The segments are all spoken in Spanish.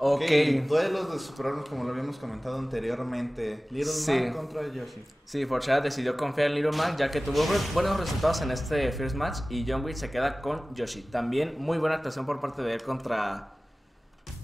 Ok. Duelos de superarnos como lo habíamos comentado anteriormente. Little Sí. Mac contra Yoshi. Sí, Forchara decidió confiar en Little Mac ya que tuvo buenos resultados en este first match y John Wick se queda con Yoshi. También muy buena actuación por parte de él contra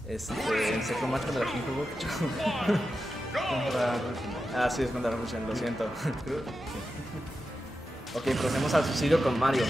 este el second match contra Book. Contra Ah, sí, es contra Rushen, lo siento. Ok, procedemos al suicidio con Mario.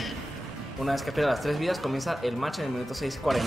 Una vez que pierde las tres vidas, comienza el match en el minuto 6.40.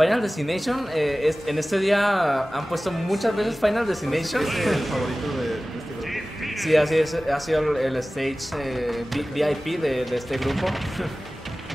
Final Destination, eh, es- en este día han puesto muchas veces Final Destination. Es el favorito de, de este grupo. Sí, así es, ha sido el, el stage eh, vi- VIP de, de este grupo.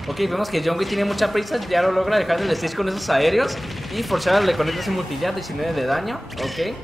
Ok, vemos que John Wick tiene mucha prisa, ya lo logra dejar del stage con esos aéreos. Y Forchara le conecta ese multillar, 19 de daño. Ok.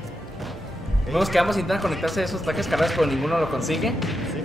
Vemos que ambos intentan conectarse a esos ataques cargados, pero ninguno lo consigue. Sí,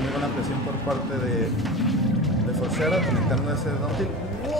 muy buena presión por parte de, de Forcera conectando ese downtilt.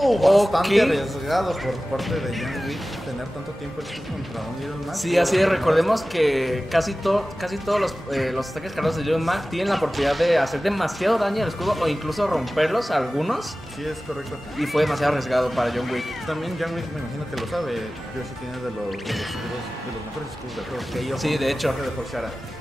¡Wow! Bastante arriesgado por parte de John Wick tener tanto tiempo hecho contra un Little Mac. Sí, así es. Recordemos que casi, to- casi todos los, eh, los ataques cargados de John Mac tienen la propiedad de hacer demasiado daño al escudo o incluso romperlos algunos. Sí, es correcto. Y fue demasiado arriesgado para John Wick. También John Wick me imagino que lo sabe. Yoshi tiene de los, de los escudos, de los mejores escudos del juego. Que yo Sí, de hecho. de.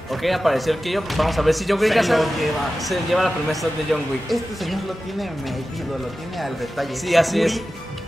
Ok, apareció el Keyo. Vamos a ver si John Wick Se lleva. se lleva la primera de John Wick. Este señor lo tiene medido, lo tiene al detalle. Sí, así Muy es.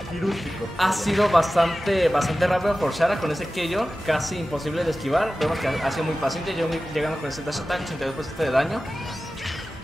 Quirúrgico. Ha sido bastante, bastante rápido por Shara con ese Keyo, casi imposible de esquivar. Vemos que ha ha sido muy paciente. John Wick llegando con ese dash attack, 82% de daño.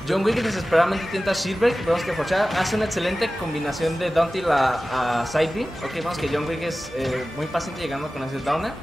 John Wick desesperadamente intenta shield break. Vemos que Forchara hace una excelente combinación de down tilt a, a side B. Ok, vemos que John Wick es eh, muy paciente llegando con ese downer.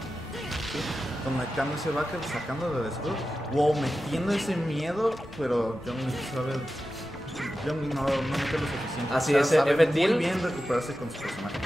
Conectando ese backer, sacando del escudo. Wow, metiendo ese miedo, pero John Wick sabe. Wick no, no mete lo suficiente. Así es, muy Tilt. bien recuperarse con su personaje.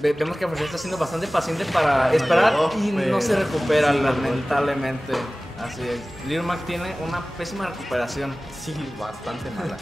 Ve- Vemos que Forchara está siendo bastante paciente para esperar llegó, y no se recupera, sí, lamentablemente. Así es. Little Mac tiene una pésima recuperación. Sí, bastante mala.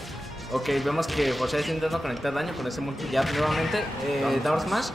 Ok, vemos que Forchara está intentando conectar daño con ese multi jab nuevamente. Eh, down smash.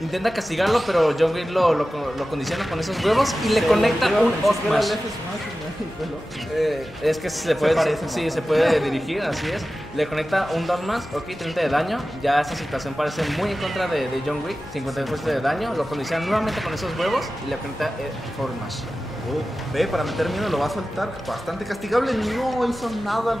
Intenta castigarlo, pero John Wick lo, lo, lo condiciona con esos huevos y le Se conecta un pensé off que era el smash. F smash, y fue lo- Eh, es que se puede, parece, sí, se puede dirigir, así es. Le conecta un down smash, ok, 30 de daño. Ya esta situación parece muy en contra de, de John Wick, 52% de daño. Lo condiciona nuevamente con esos huevos y le conecta el forward smash. Uh, ve, para meter miedo lo va a soltar. Bastante castigable. No hizo nada al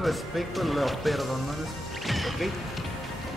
respecto. Lo perdonó. Ok.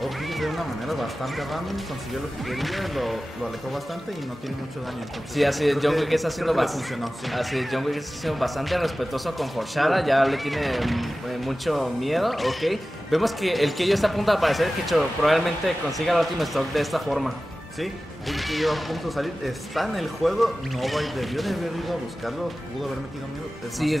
Ok, de una manera bastante random. Consiguió lo que quería. Lo, lo alejó bastante y no tiene mucho daño. Entonces, Sí, así es, John Wick está haciendo creo que le bas- funcionó. Sí. Así es, John Wick está siendo bastante respetuoso con Forshara, ya le tiene eh, mucho miedo, ok. Vemos que el Keyo está a punto de aparecer, que probablemente consiga el último stock de esta forma. Sí, el que iba a punto de salir está en el juego. No va, debió de haber ido a buscarlo. Pudo haber metido miedo. Es Sí, más,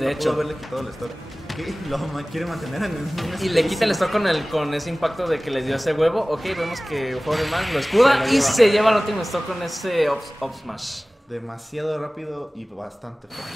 de hecho. Pudo haberle quitado el stock. ¿Qué? Lo quiere mantener en un Y le quita el stock con, el, con ese impacto de que le dio ese huevo, ok, vemos que Foreman lo escuda Se lo y se lleva el último stock con ese up, smash. Demasiado rápido y bastante fuerte.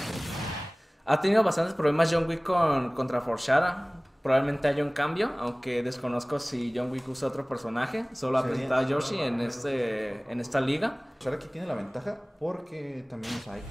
Ha tenido bastantes problemas John Wick con, contra Forshara. Probablemente haya un cambio, aunque desconozco si John Wick usa otro personaje. Solo ha Sería- presentado a Yoshi en, este, en esta liga. Sharky tiene la ventaja porque también es Ike.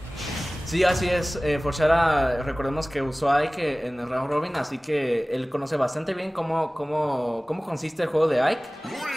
Sí, así es. Eh, Forshara, recordemos que usó a Ike en el round robin, así que él conoce bastante bien cómo, cómo, cómo consiste el juego de Ike.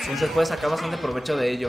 Entonces puede sacar bastante provecho de ello.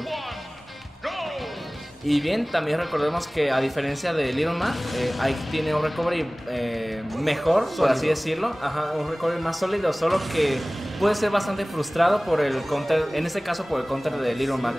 Y bien, también recordemos que a diferencia de Little Man, eh, Ike tiene un recovery eh, mejor, por Sólido. así decirlo. Ajá, un recovery más sólido, solo que puede ser bastante frustrado por el counter, en este caso por el counter de Little Mac.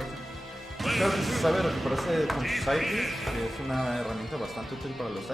Creo que se sabe recuperarse con su sidekick, que es una herramienta bastante útil para los.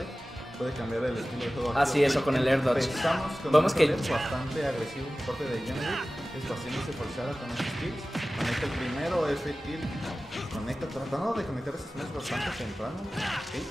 Puede cambiar el estilo de juego. Así es, o con el air dodge. Empezamos con Vamos que- air bastante agresivo por parte de John Wick, estaciándose forzada con esos kills. Conecta el primero, F tilt, conecta, tratando de conectar esos smash bastante temprano. Ok.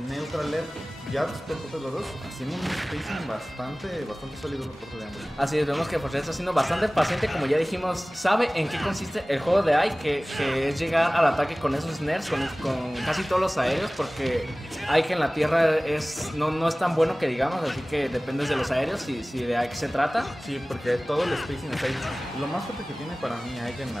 Neutral left, jabs por parte de los dos, haciendo un spacing bastante, bastante sólido por parte de ambos. Así es, vemos que Fortnite está siendo bastante paciente, como ya dijimos, sabe en qué consiste el juego de Ike, que, que es llegar al ataque con esos snares, con, con casi todos los aéreos, porque Ike en la tierra es no, no es tan bueno que digamos, así que dependes de los aéreos si, si de Ike se trata. Sí, porque todo el spacing está ahí. Lo más fuerte que tiene para mí Ike en la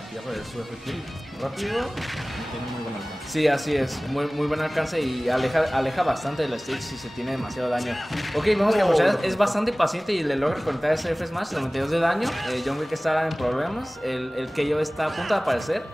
tierra es su F-Kill. Rápido y tiene muy buen alcance. Sí, así es, muy, muy buen alcance y aleja, aleja bastante de la stage si se tiene demasiado daño. Ok, vemos que Oh. Es bastante paciente y le logra conectar ese F Smash, 92 de daño. Eh, John Wick está en problemas, el, el KO está a punto de aparecer.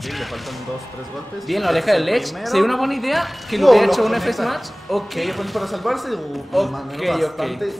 Sí, le faltan dos, tres golpes. Bien, lo aleja del Edge. Primero- Sería una buena idea que lo No, hubiera hecho un. F Smash. Ok. Pues para salvarse de Ok, bastante.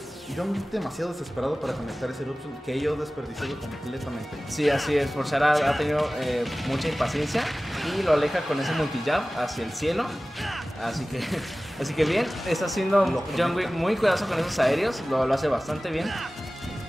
Wick demasiado desesperado para conectar ese eruption que yo desperdiciado completamente. Sí, así es. Forzara ha tenido eh, mucha impaciencia y lo aleja con ese multijab hacia el cielo. Así que, así que bien, está haciendo John Wick muy cuidadoso con esos aéreos. Lo, lo hace bastante bien.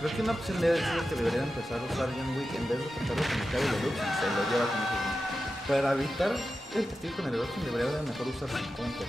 Creo que una opción de es que debería empezar a usar John Wick en vez de de conectar el eruption, se lo lleva con ese Para evitar el castigo con el eruption debería de mejor usar su counter.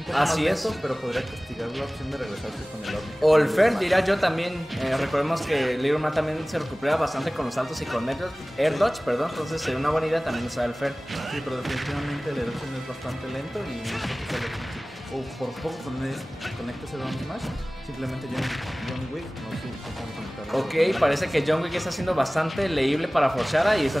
Así es. pero podría castigar la opción de regresarse con el Omni. O el Fer, diría yo también. eh, recordemos que Little Man también se recupera bastante con los saltos y con Air Dodge, Air Dodge, perdón. Entonces sería una buena idea también usar el Fer. Sí, pero definitivamente el eruption es bastante lento y o por poco conecta ese down smash, simplemente John, John Wick no supo conectarlo. Ok, parece que John Wick está siendo bastante leíble para Forchara y está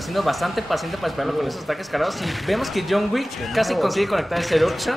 siendo bastante paciente para esperarlo con esos ataques cargados. Y vemos que John Wick casi nuevo. consigue conectar ese Eruption.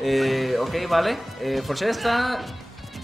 Eh, ok, vale. Eh, Forchara está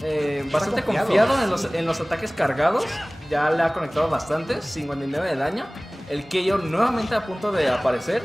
eh, bastante confiado, confiado, en, los, en los ataques cargados. Ya le ha conectado bastante, 59 de daño. El Keio nuevamente a punto de aparecer.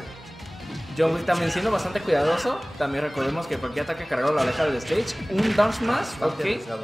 John Wick también siendo bastante cuidadoso. También recordemos que cualquier ataque cargado lo aleja del stage. Un smash, Bastante ok.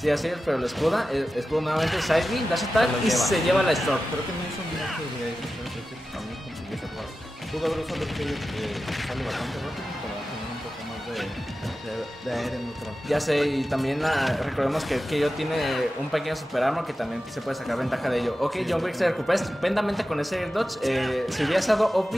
Sí, así es, pero lo escuda, eh, escudo nuevamente side B, dash attack Se y lleva. se lleva la stop. Creo que no hizo mucho de eso, creo que salvar. Pudo haber usado el que eh, sale bastante rápido para de, de, de aire neutral. Ya sé, y también ah, recordemos que, que yo tiene un pequeño super armor que también se puede sacar ventaja de ello. Ok, John Wick se recupera estupendamente con ese air dodge. Eh, si hubiera estado OP,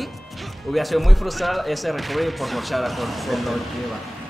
hubiera sido muy frustrado ese recovery por. Por, Se lo lleva.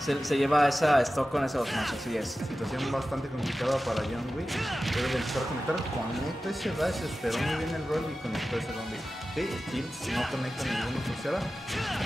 Se, se lleva esa stock con ese dos match, así es. Situación bastante complicada para John Wick. Debe de empezar a conectar. Conecta ese dash, esperó muy bien el roll y conectó ese zombie. Sí, Kills no conecta ninguno funciona.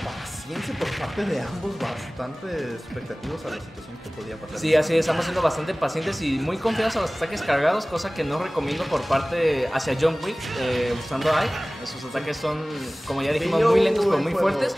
Paciencia por parte de ambos, bastante expectativos a la situación que podía pasar. Sí, así es, estamos siendo bastante pacientes y muy confiados a los ataques cargados, cosa que no recomiendo por parte hacia John Wick eh, usando AI. Sus ataques son, como ya dijimos, muy lentos pero muy fuertes.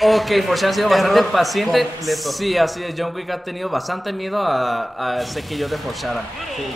Ok, Forshare ha sido bastante Error paciente. completo. Sí, así es. John Wick ha tenido bastante miedo a, a ese que yo de Forshara. Sí,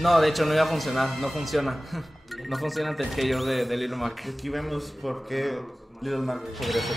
no de hecho no iba a funcionar, no funciona. No funciona ante el que yo de, de Lilo Mac. Aquí vemos por qué Little Mac podría ser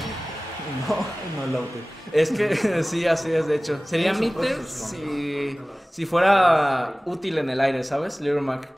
no, y no el outer. Es que sí, así es, de hecho. Sería proceso, si, si fuera útil en el aire, ¿sabes? Little Mac.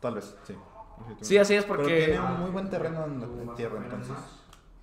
Tal vez, sí. Sí, así es Pero porque... tiene un muy buen terreno en, en tierra, entonces.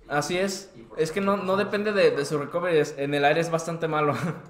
Así es. Es que no, no depende de, de su recovery. es- En el aire es bastante malo.